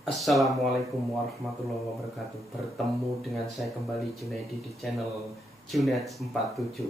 Assalamualaikum warahmatullahi wabarakatuh. Bertemu dengan saya kembali Junaidi di channel Junaid 47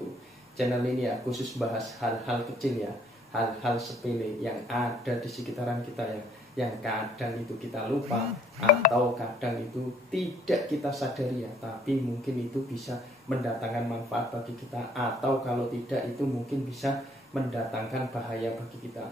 Channel ini ya khusus bahas hal-hal kecil ya. Hal-hal sepele yang ada di sekitaran kita ya. Yang kadang itu kita lupa Atau kadang itu tidak kita sadari ya. Tapi mungkin itu bisa mendatangkan manfaat bagi kita Atau kalau tidak itu mungkin bisa mendatangkan bahaya bagi kita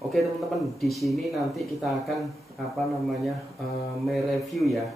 Oke teman-teman, di sini nanti kita akan apa namanya uh, mereview ya,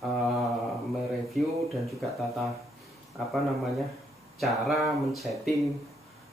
uh, mereview dan juga tata apa namanya cara men-setting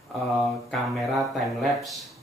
uh, kamera time lapse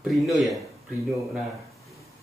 Brino ya, Brino. Nah,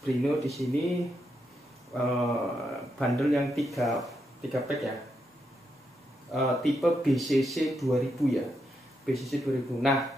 Brino di sini uh, bandel yang tiga tiga pack ya, uh, tipe BCC 2000 ya, BCC 2000. Nah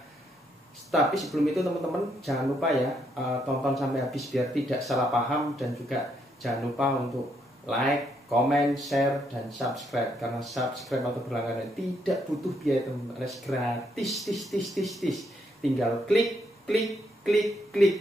tapi sebelum itu teman-teman jangan lupa ya uh, tonton sampai habis biar tidak salah paham dan juga jangan lupa untuk like, comment, share dan subscribe. Karena subscribe atau berlangganan tidak butuh biaya teman-teman. Gratis tis tis tis tis. Tinggal klik klik klik klik.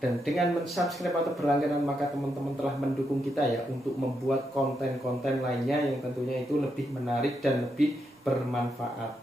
Dan dengan mensubscribe atau berlangganan maka teman-teman telah mendukung kita ya untuk membuat konten-konten lainnya yang tentunya itu lebih menarik dan lebih bermanfaat.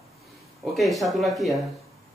Oke, satu lagi ya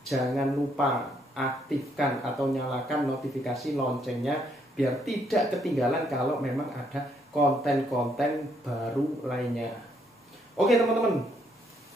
jangan lupa aktifkan atau nyalakan notifikasi loncengnya biar tidak ketinggalan kalau memang ada konten-konten baru lainnya. Oke teman-teman.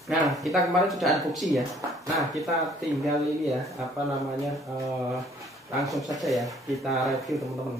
Nah kita kemarin sudah unboxing ya. Nah kita tinggal ini ya apa namanya uh, langsung saja ya kita review teman-teman.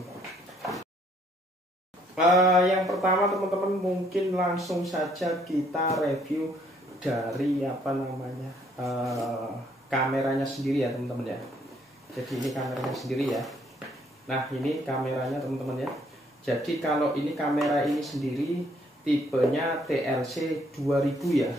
Uh, yang pertama teman-teman mungkin langsung saja kita review dari apa namanya uh, kameranya sendiri ya teman-teman ya. Jadi ini kameranya sendiri ya. Nah ini kameranya teman-teman ya. Jadi kalau ini kamera ini sendiri tipenya TLC 2000 ya.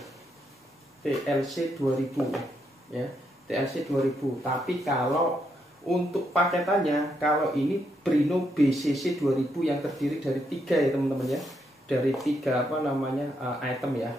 TLC 2000 ya. TLC 2000 tapi kalau untuk paketannya kalau ini Brino BCC 2000 yang terdiri dari tiga ya teman-teman ya. Dari tiga apa namanya uh, item ya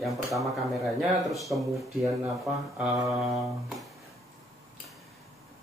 yang pertama kameranya terus kemudian apa uh,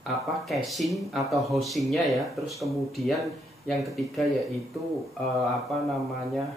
apa casing atau housingnya ya. Terus kemudian yang ketiga yaitu uh, apa namanya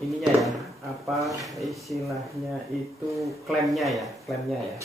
ininya ya apa istilahnya itu klemnya ya klemnya ya.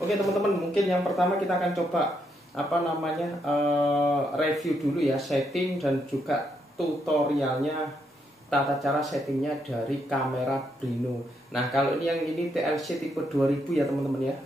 Oke teman-teman mungkin yang pertama kita akan coba apa namanya uh, review dulu ya setting dan juga tutorialnya tata cara settingnya dari kamera Brino. Nah kalau ini yang ini TLC tipe 2000 ya teman-teman ya.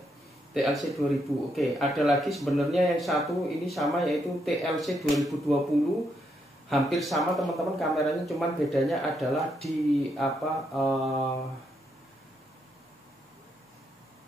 TLC 2000 oke. Ada lagi sebenarnya yang satu ini sama yaitu TLC 2020 hampir sama teman-teman kameranya cuman bedanya adalah di apa uh,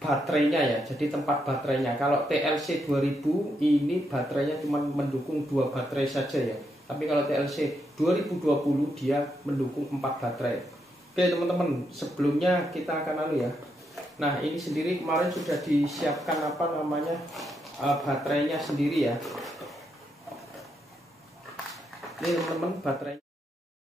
baterainya ya. Jadi tempat baterainya. Kalau TLC 2000 ini baterainya cuma mendukung dua baterai saja ya. Tapi kalau TLC 2020 dia mendukung 4 baterai. Oke teman-teman, sebelumnya kita akan lalu ya. Nah ini sendiri kemarin sudah disiapkan apa namanya uh, baterainya sendiri ya. Ini teman-teman baterai.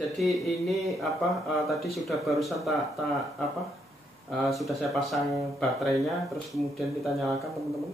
Jadi ini apa uh, tadi sudah barusan tak tak apa uh, sudah saya pasang baterainya terus kemudian kita nyalakan teman-teman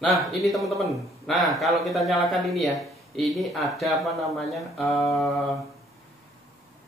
nah ini teman-teman. Nah kalau kita nyalakan ini ya ini ada apa namanya uh,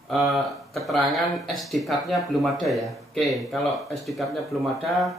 uh, keterangan SD cardnya belum ada ya. Oke kalau SD cardnya belum ada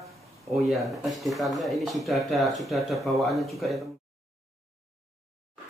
oh ya SD cardnya ini sudah ada sudah ada bawaannya juga ya teman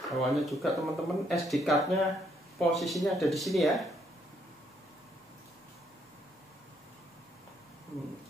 bawaannya juga teman-teman SD cardnya posisinya ada di sini ya.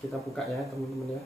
Kita buka ya teman-teman ya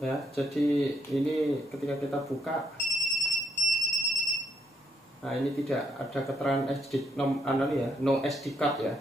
ya jadi ini ketika kita buka nah ini tidak ada keterangan SD nom anu ya no SD card ya.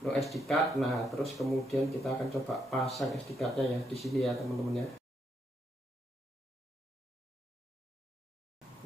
No SD card nah terus kemudian kita akan coba pasang SD cardnya ya di sini ya teman-teman ya.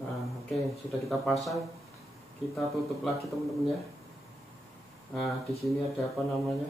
Nah oke okay, sudah kita pasang. Kita tutup lagi teman-teman ya. Nah di sini ada apa namanya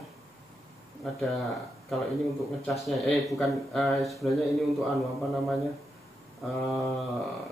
ada kalau ini untuk ngecasnya eh bukan eh, sebenarnya ini untuk anu apa namanya eh,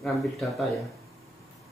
ngambil data ya.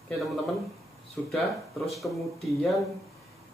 Oke teman-teman sudah terus kemudian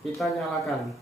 kita nyalakan.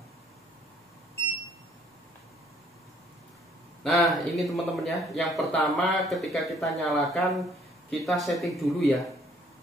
Nah ini teman-teman ya yang pertama ketika kita nyalakan kita setting dulu ya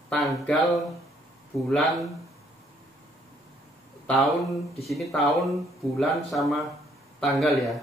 tanggal bulan tahun di sini tahun bulan sama tanggal ya.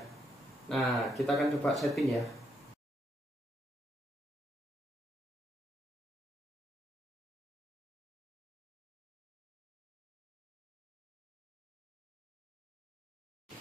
Nah kita akan coba setting ya.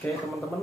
Oke teman-teman.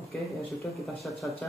Oke ya sudah kita set saja.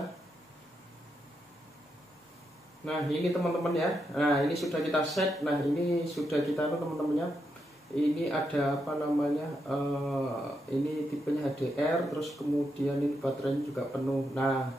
Nah ini teman-teman ya. Nah ini sudah kita set. Nah ini sudah kita teman-teman ya Ini ada apa namanya uh, Ini tipenya HDR Terus kemudian ini baterainya juga penuh. Nah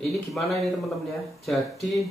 ini gimana ini teman-teman ya? Jadi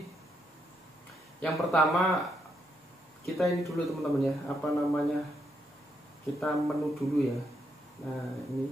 Yang pertama Kita ini dulu teman-teman ya. Apa namanya Kita menu dulu ya. Nah ini.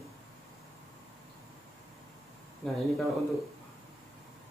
Nah ini kalau untuk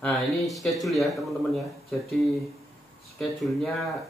nah ini schedule ya teman-teman ya. Jadi schedule-nya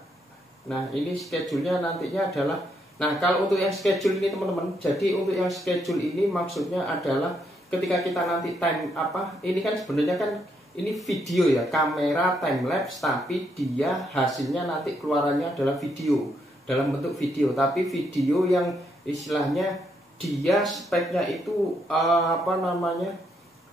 nah ini schedule-nya nantinya adalah nah kalau untuk yang schedule ini teman-teman jadi untuk yang schedule ini maksudnya adalah ketika kita nanti time apa ini kan sebenarnya kan ini video ya kamera time lapse tapi dia hasilnya nanti keluarannya adalah video dalam bentuk video. Tapi video yang istilahnya dia speknya itu uh, apa namanya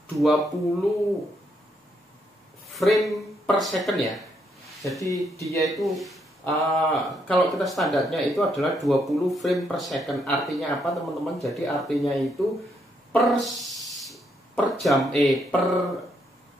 20 frame per second ya. Jadi dia itu uh, kalau kita standarnya itu adalah 20 frame per second artinya apa teman-teman jadi artinya itu per per jam eh per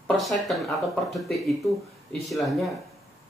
per second atau per detik itu istilahnya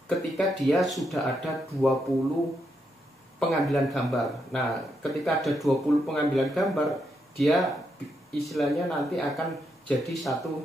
ketika dia sudah ada 20 pengambilan gambar. Nah, ketika ada 20 pengambilan gambar, dia istilahnya nanti akan jadi satu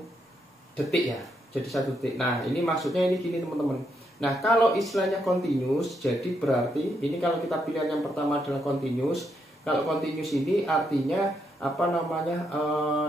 detik ya. Jadi satu detik. Nah, ini maksudnya ini gini teman-teman. Nah, kalau istilahnya continuous, jadi berarti ini kalau kita pilihan yang pertama adalah continuous. Kalau continuous ini artinya apa namanya e,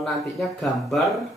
nantinya gambar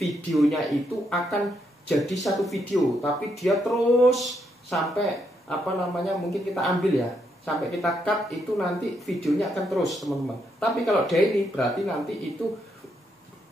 videonya itu akan jadi satu video, tapi dia terus sampai apa namanya mungkin kita ambil ya. Sampai kita cut itu nanti videonya akan terus teman-teman. Tapi kalau daily berarti nanti itu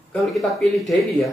kalau kita pilih daily ya.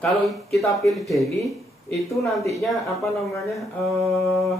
Kalau kita pilih daily itu nantinya apa namanya uh,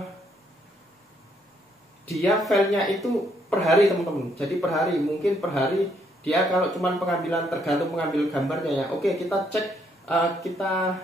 dia filenya itu per hari teman-teman jadi per hari mungkin per hari dia kalau cuma pengambilan tergantung pengambil gambarnya ya oke kita cek uh, kita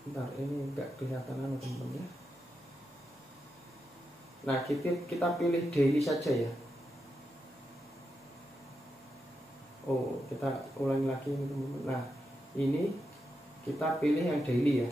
Bentar, ini enggak kelihatan anu teman-teman ya. Nah, kita kita pilih daily saja ya. Oh, kita ulangi lagi teman-teman. Nah, ini kita pilih yang daily ya.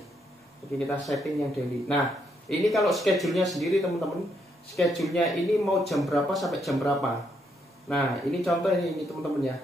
Jadi kita setting yang daily. Nah, ini kalau schedule-nya sendiri teman-teman, schedule-nya ini mau jam berapa sampai jam berapa. Nah, ini contoh ini teman-teman ya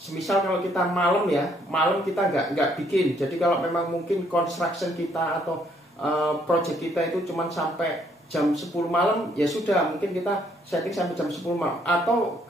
semisal kalau kita malam ya malam kita nggak nggak bikin jadi kalau memang mungkin construction kita atau uh, project kita itu cuma sampai jam 10 malam ya sudah mungkin kita setting sampai jam 10 malam atau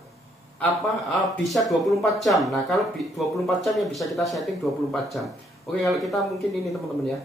apa uh, bisa 24 jam. Nah kalau 24 jam ya bisa kita setting 24 jam. Oke kalau kita mungkin ini teman-teman ya.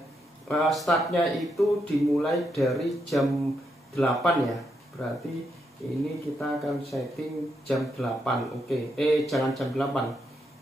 Uh, startnya itu dimulai dari jam 8 ya. Berarti ini kita akan setting jam 8 oke eh jangan jam 8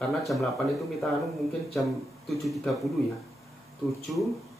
karena jam 8 itu kita anu mungkin jam 7.30 ya. 7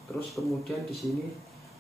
terus kemudian di sini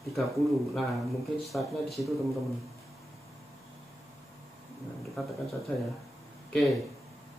30 nah mungkin startnya di situ teman-teman. Nah, kita tekan saja ya oke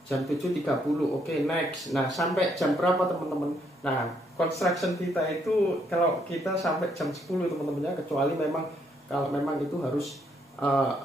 jam 7.30 oke next. Nah sampai jam berapa teman-teman? Nah construction kita itu kalau kita sampai jam 10 teman-teman ya kecuali memang kalau memang itu harus uh,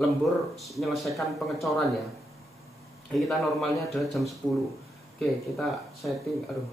lembur menyelesaikan pengecoran ya. Ini kita normalnya adalah jam 10 oke kita setting aduh.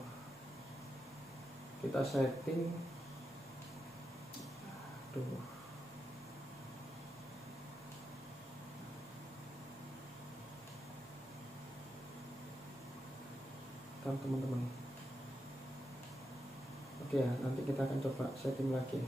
Kita setting. Aduh kan teman-teman. Oke ya nanti kita akan coba setting lagi.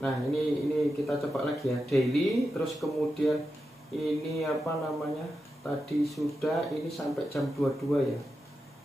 Nah ini ini kita coba lagi ya daily terus kemudian ini apa namanya tadi sudah ini sampai jam 22 ya.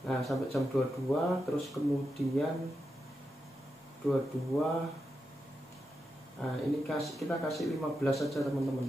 Nah sampai jam 22 terus kemudian 22 nah ini kasih kita kasih 15 saja teman-teman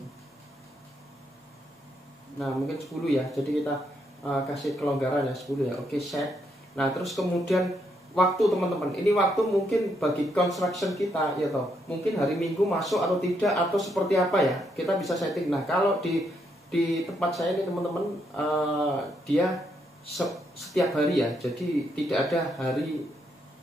nah mungkin 10 ya. Jadi kita uh, kasih kelonggaran ya 10 ya. Oke set. Nah terus kemudian waktu teman-teman. Ini waktu mungkin bagi construction kita ya toh. Mungkin hari minggu masuk atau tidak atau seperti apa ya kita bisa setting. Nah kalau di di tempat saya ini teman-teman uh, dia se setiap hari ya. Jadi tidak ada hari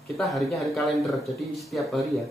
kita harinya hari kalender. Jadi setiap hari ya.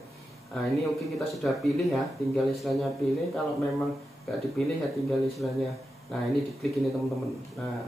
Nah ini oke kita sudah pilih ya tinggal istilahnya pilih. Kalau memang nggak dipilih ya tinggal istilahnya nah ini diklik ini teman-teman. Nah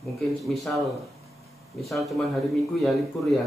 mungkin misal misal cuman hari minggu ya libur ya.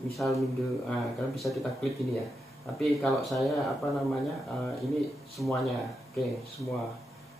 Misal minggu nah, kalian bisa kita klik ini ya. Tapi kalau saya apa namanya uh, ini semuanya. Oke semua.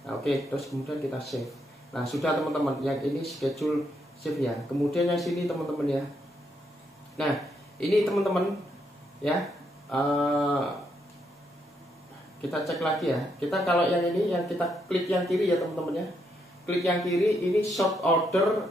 Nah, oke terus kemudian kita save. Nah sudah teman-teman. Yang ini schedule save ya. Kemudian yang sini teman-teman ya. Nah ini teman-teman ya. Uh, kita cek lagi ya. Kita kalau yang ini yang kita klik yang kiri ya teman-teman ya. Klik yang kiri ini short order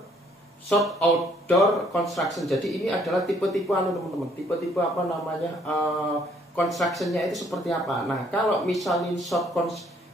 short outdoor construction. Jadi ini adalah tipe-tipe anu teman-teman. Tipe-tipe apa namanya uh, constructionnya itu seperti apa. Nah kalau misalnya short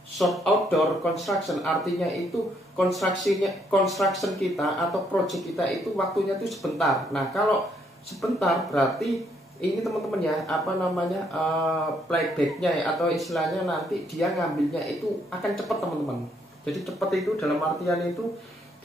short outdoor construction artinya itu konstruksinya construction kita atau project kita itu waktunya itu sebentar. Nah kalau sebentar berarti ini teman-teman ya apa namanya uh, playbacknya ya, atau istilahnya nanti dia ngambilnya itu akan cepat teman-teman. Jadi cepat itu dalam artian itu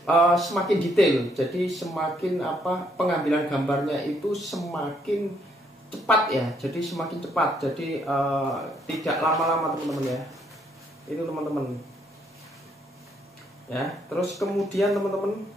uh, semakin detail. Jadi semakin apa pengambilan gambarnya itu semakin cepat ya. Jadi semakin cepat. Jadi uh, tidak lama-lama teman-teman ya. Itu teman-teman. Ya terus kemudian teman-teman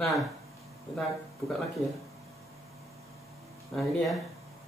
Nah, kita buka lagi ya. Nah, ini ya.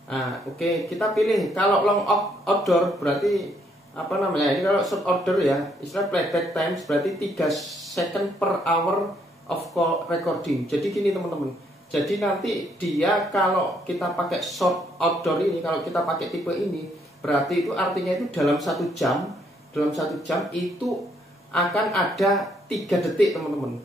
Nah, oke, okay. kita pilih kalau long outdoor berarti apa namanya? Ini kalau short order ya, istilah playback times berarti 3 second per hour of call recording. Jadi gini teman-teman. Jadi nanti dia kalau kita pakai short outdoor ini, kalau kita pakai tipe ini, berarti itu artinya itu dalam satu jam, dalam satu jam itu akan ada tiga detik teman-teman.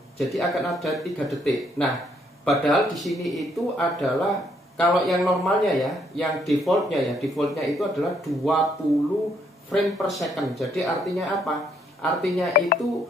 Jadi akan ada tiga detik. Nah, padahal di sini itu adalah kalau yang normalnya ya, yang defaultnya ya, defaultnya itu adalah 20 frame per second. Jadi artinya apa? Artinya itu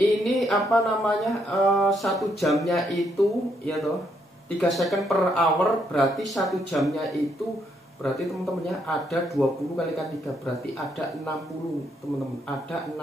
ini apa namanya uh, satu jamnya itu ya toh 3 second per hour berarti satu jamnya itu berarti teman-teman ya ada 20 kalikan 3 berarti ada 60 teman-teman ada 60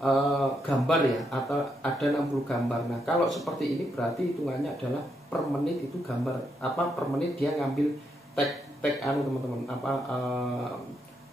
uh, gambar ya atau ada 60 gambar. Nah, kalau seperti ini berarti hitungannya adalah per menit itu gambar apa per menit dia ngambil tag tag anu teman-teman apa uh,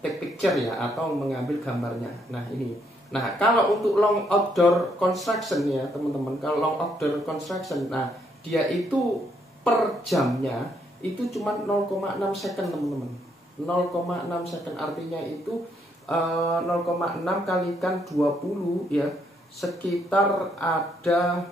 tag picture ya atau mengambil gambarnya. Nah, ini. Nah, kalau untuk long outdoor construction ya, teman-teman, kalau long outdoor construction nah dia itu per jamnya itu cuma 0,6 second, teman-teman. 0,6 second. Artinya itu 0,6 eh, kalikan 20 ya sekitar ada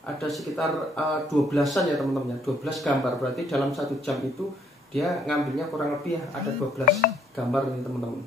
ada sekitar uh, 12-an ya teman-teman. ya 12 gambar. Berarti dalam satu jam itu dia ngambilnya kurang lebih ya ada 12 gambar nih teman-teman.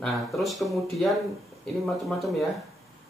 Nah terus kemudian ini macam-macam ya.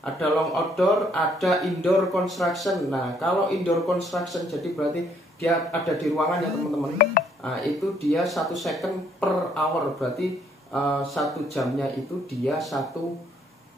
Ada long outdoor ada indoor construction. Nah kalau indoor construction jadi berarti dia ada di ruangan ya teman-teman. Nah, itu dia satu second per hour. Berarti uh, satu jamnya itu dia satu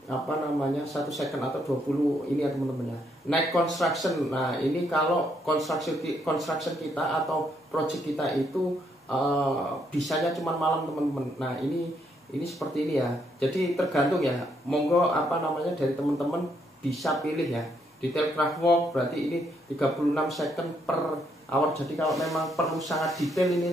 apa namanya satu second atau 20 ini ya teman-teman ya. Night construction. Nah ini kalau construction construction kita atau project kita itu uh, bisanya cuma malam teman-teman. Nah ini ini seperti ini ya. Jadi tergantung ya. Monggo apa namanya dari teman-teman bisa pilih ya detail craft work berarti ini 36 second per hour. Jadi kalau memang perlu sangat detail ini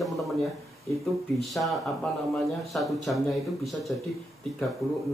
teman-teman ya itu bisa apa namanya satu jamnya itu bisa jadi 36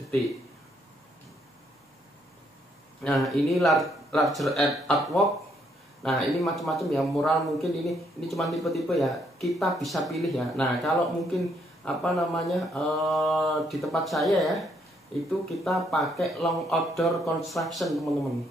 detik. Nah ini larger artwork nah ini macam-macam ya mural mungkin ini ini cuma tipe-tipe ya kita bisa pilih ya. Nah kalau mungkin apa namanya uh, di tempat saya ya itu kita pakai long outdoor construction teman-teman.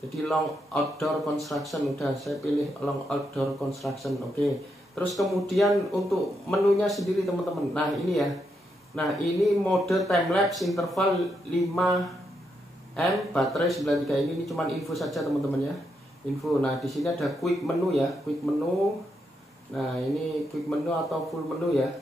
Jadi long outdoor construction udah saya pilih long outdoor construction oke. Okay terus kemudian untuk menunya sendiri teman-teman. Nah ini ya. Nah ini mode time lapse interval 5 M baterai 93 ini, ini cuma info saja teman-teman ya. Info. Nah di sini ada quick menu ya. Quick menu. Nah ini quick menu atau full menu ya.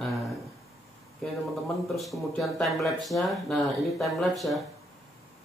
Nah oke teman-teman terus kemudian time lapse nya nah ini time lapse ya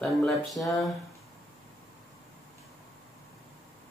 time lapse nya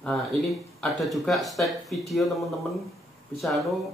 Nah, ini ada juga step video teman-teman bisa anu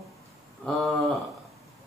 uh,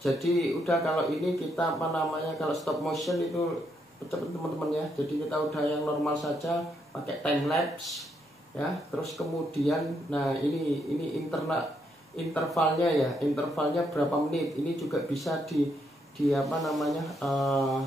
jadi udah kalau ini kita apa namanya kalau stop motion itu cepet teman-teman ya. Jadi kita udah yang normal saja pakai time lapse ya. Terus kemudian nah ini ini internet intervalnya ya, intervalnya berapa menit. Ini juga bisa di di apa namanya uh,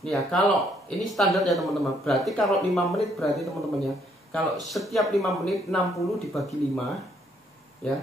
ini ya kalau ini standar ya teman-teman. Berarti kalau 5 menit berarti teman-teman ya kalau setiap 5 menit 60 dibagi 5 ya.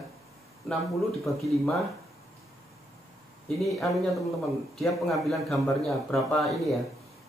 60 dibagi 5 ini anunya teman-teman dia pengambilan gambarnya berapa ini ya.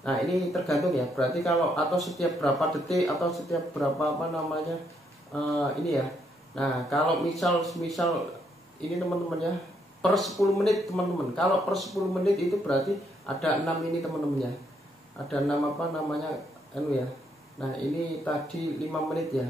Nah ini tergantung ya berarti kalau atau setiap berapa detik atau setiap berapa apa namanya uh, ini ya. Nah kalau misal misal ini teman-teman ya per 10 menit teman-teman. Kalau per 10 menit itu berarti ada 6 ini teman-teman ya ada 6 apa namanya anu ya. Nah ini tadi 5 menit ya.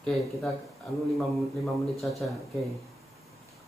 Oke kita anu 5, 5 menit saja. Oke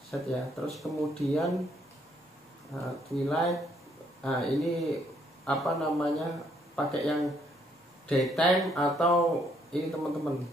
set ya. Terus kemudian uh, twilight nah ini apa namanya pakai yang daytime atau ini teman-teman.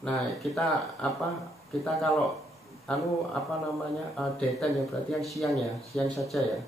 Nah kita apa kita kalau anu apa namanya uh, daytime ya berarti yang siang ya siang saja ya.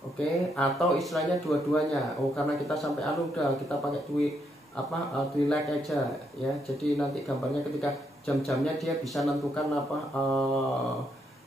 Oke atau istilahnya dua-duanya. Oh karena kita sampai anu udah kita pakai tweet apa uh, twilight aja ya. Jadi nanti gambarnya ketika jam-jamnya dia bisa nentukan apa uh,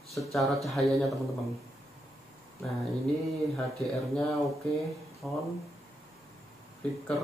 secara cahayanya teman-teman. Nah ini HDR nya oke okay, on flicker.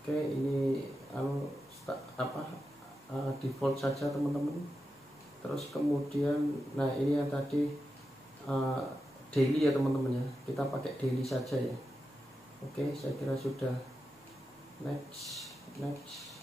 Oke okay, ini anu apa uh, default saja teman-teman. Terus kemudian nah ini yang tadi uh, daily ya teman-teman ya. Kita pakai daily saja ya. Oke saya kira sudah. Next next.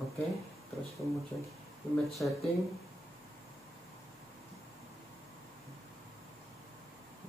Oke terus kemudian image setting.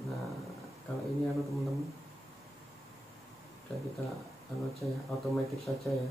Nah kalau ini anu teman-teman udah kita anu aja ya otomatis saja ya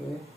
oke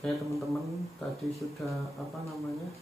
Oke teman-teman tadi sudah apa namanya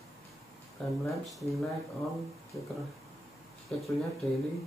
time lapse, light on, stiker schedule-nya daily.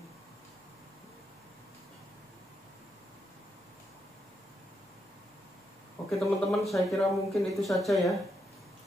Oke teman-teman saya kira mungkin itu saja ya.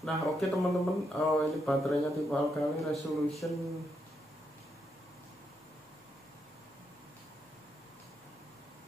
Nah oke teman-teman oh ini baterainya tipe alkali resolution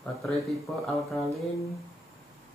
baterai tipe alkalin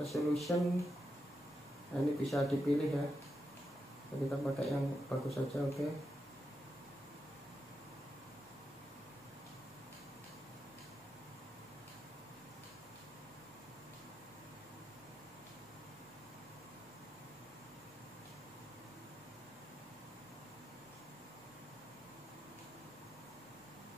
resolution nah, ini bisa dipilih ya. Kita pakai yang bagus saja oke. Okay.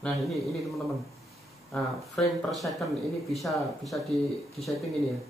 Nah ini ini teman-teman, nah, frame per second ini bisa bisa di, di setting ini ya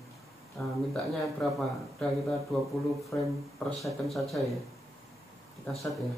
nah, mintanya berapa? Udah kita 20 frame per second saja ya. Kita set ya.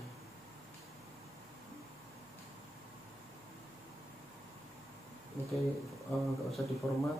Oke uh, nggak usah di format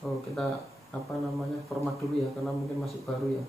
oh kita apa namanya format dulu ya karena mungkin masih baru ya.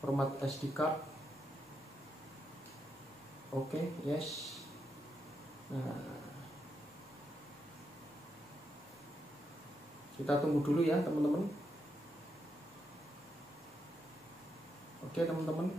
Format SD card. Oke okay, yes. Nah. Kita tunggu dulu ya teman-teman Oke teman-teman.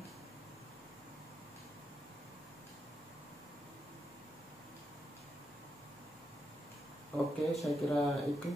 Oke, saya kira itu.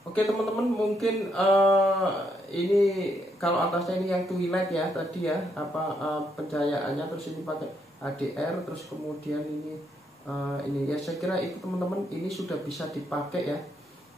Oke teman-teman mungkin uh, ini kalau atasnya ini yang twilight ya tadi ya apa uh, pencahayaannya terus ini pakai HDR terus kemudian ini uh, ini ya saya kira itu teman-teman ini sudah bisa dipakai ya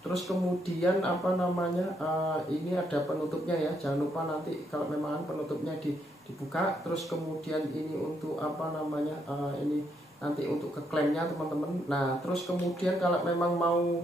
terus kemudian apa namanya uh, ini ada penutupnya ya. Jangan lupa nanti kalau memang penutupnya di, dibuka. Terus kemudian ini untuk apa namanya uh, ini nanti untuk ke klaimnya teman-teman. Nah terus kemudian kalau memang mau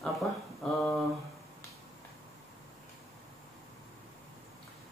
apa uh,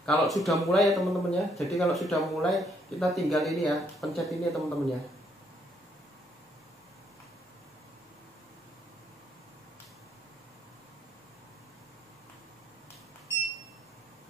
kalau sudah mulai ya teman-teman ya. Jadi kalau sudah mulai kita tinggal ini ya pencet ini ya teman-teman ya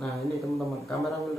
nah ini teman-teman kamera will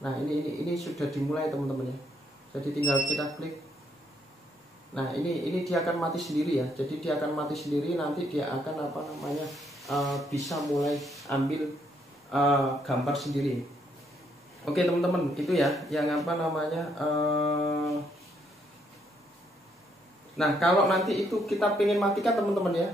nah ini ini ini sudah dimulai teman-teman ya jadi tinggal kita klik Nah ini ini dia akan mati sendiri ya. Jadi dia akan mati sendiri nanti dia akan apa namanya uh, bisa mulai ambil uh, gambar sendiri. Oke teman-teman itu ya yang apa namanya. Uh, nah kalau nanti itu kita pengen matikan teman-teman ya.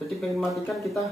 Jadi pengen matikan kita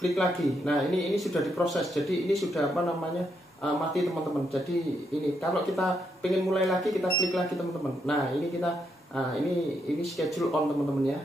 klik lagi. Nah ini ini sudah diproses. Jadi ini sudah apa namanya uh, mati teman-teman. Jadi ini kalau kita pengen mulai lagi kita klik lagi teman-teman. Nah ini kita uh, ini ini schedule on teman-teman ya.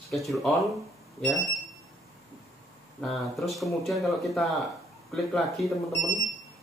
Schedule on ya. Nah terus kemudian kalau kita klik lagi teman-teman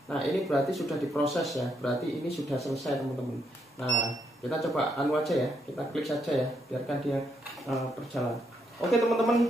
nah ini berarti sudah diproses ya. Berarti ini sudah selesai teman-teman. Nah kita coba anu aja ya. Kita klik saja ya biarkan dia uh, berjalan. Oke teman-teman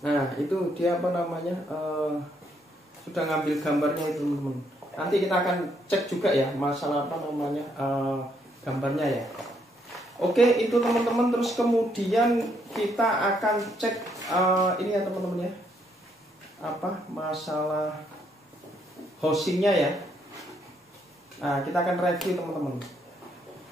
nah itu dia apa namanya uh, sudah ngambil gambarnya itu teman-teman. Nanti kita akan cek juga ya masalah apa namanya uh, gambarnya ya. Oke itu teman-teman. Terus kemudian kita akan cek uh, ini ya teman-teman ya. Apa masalah hostingnya ya. Nah kita akan review teman-teman.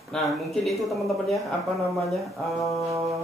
Nah mungkin itu teman-teman ya. Apa namanya uh,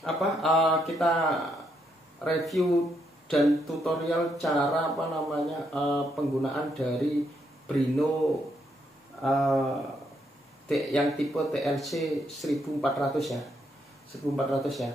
apa uh, kita review dan tutorial cara apa namanya uh, penggunaan dari Brino uh, yang tipe TLC 1400 ya. 1400 ya.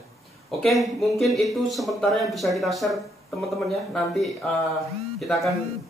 Oke mungkin itu sementara yang bisa kita share teman-teman ya. Nanti uh, kita akan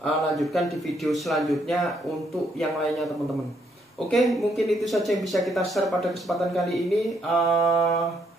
uh, lanjutkan di video selanjutnya untuk yang lainnya teman-teman. Oke mungkin itu saja yang bisa kita share pada kesempatan kali ini. Uh,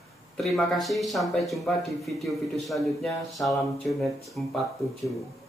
Terima kasih, sampai jumpa di video-video selanjutnya. Salam Junet 47.